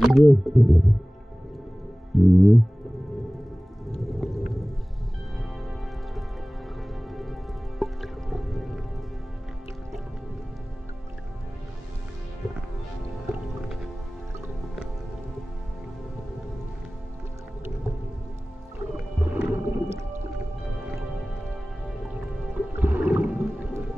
Мгм.